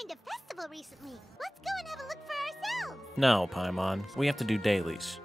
kind of festival recently. Let's go and have a look for ourselves. No, Paimon. We have to do dailies.